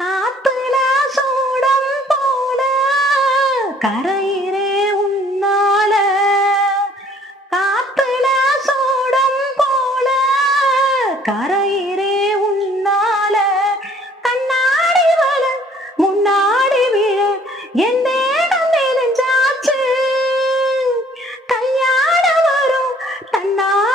காத்துல சூடம் போல கரை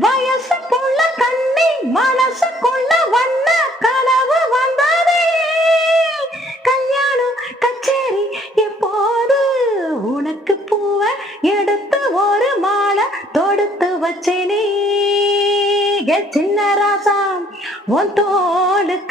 வயசுக்குள்ள கண்ணி மனசுக்குள்ள வண்ண கனவு வந்ததே. கல்யாணம் கச்சேரி எப்போது உனக்கு பூவை எடுத்து ஒரு மாலை தொடுத்து வச்சேனே. சின்ன ராசா உன் தோளுக்காகத்தான்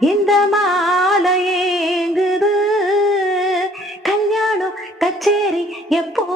இந்த மாலை ஏங்குது. கல்யாணம் கச்சேரி எப்போ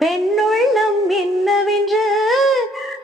பெண்ணுள்ளம் என்னவென்று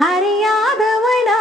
அறியாதவனா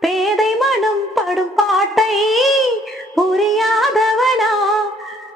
பேதை மனம் படும் பாட்டை புரியாதவனா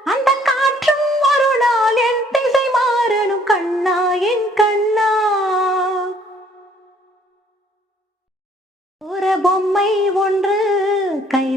அந்த காற்றும் ஒரு நாள் என் திசை மாறணும் கண்ணா என் கண்ணா. ஒரு பொம்மை ஒன்று கை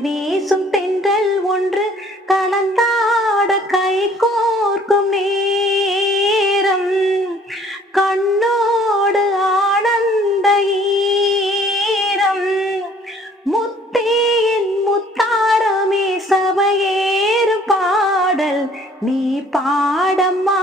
நீ பாடம்மா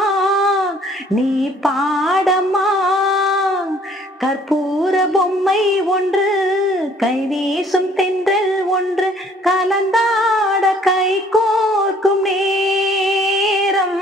நீ பாடம்மா. கற்பூர பொம்மை ஒன்று கை வீசும் தென்றல் ஒன்று கலந்தாட கை கோர்க்கும் நேரம்.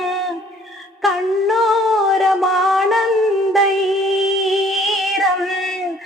கண்ணோரமானந்த ஈரம்.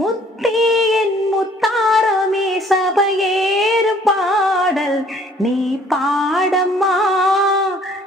முத்தியின் முத்தாரமே சபையேறு பாடல். நீ பாடம்மா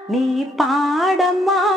నీ పాడమ్మా